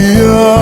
ফিরিয়া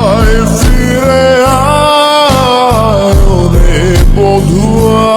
আয় ফিরে আয় রে বধুয়া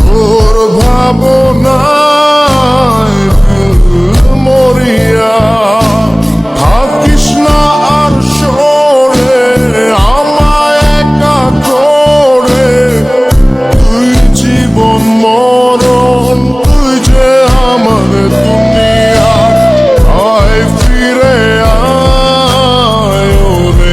তোর ভাবো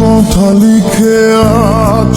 কথা লিখে আজ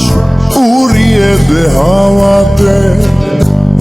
উড়িয়ে দে হাওয়াতে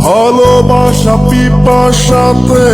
ভালোবাসা পিপাসাতে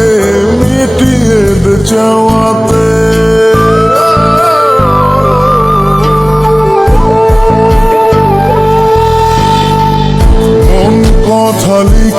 মিটিয়ে দে চাওয়াতে।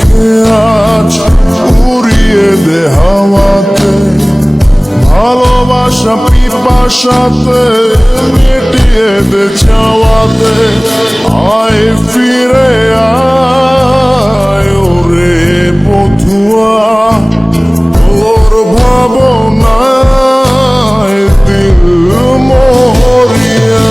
কথা আজ উড়িয়ে দে হাওয়াতে ভালোবাসা পিপাসাতে মিটিয়ে দে চাওয়াতে আয় ফিরে আয়।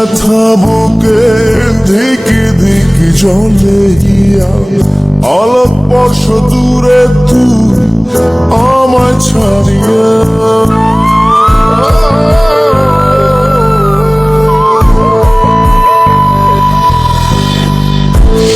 ব্যথা বুকে ধিকি ধিকি জলে গিয়া। আলোক বর্ষ দূরে তুই আমায় ছাড়িয়া।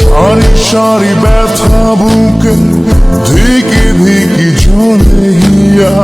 সারি সারি ব্যথা বুকে ধিকি ধিকি গিয়া।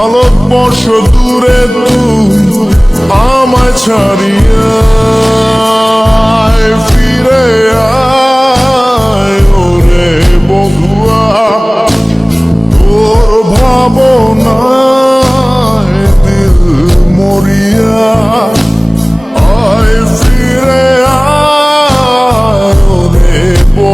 আলোক বর্ষ দূরে তুই আমায় ছাড়িয়া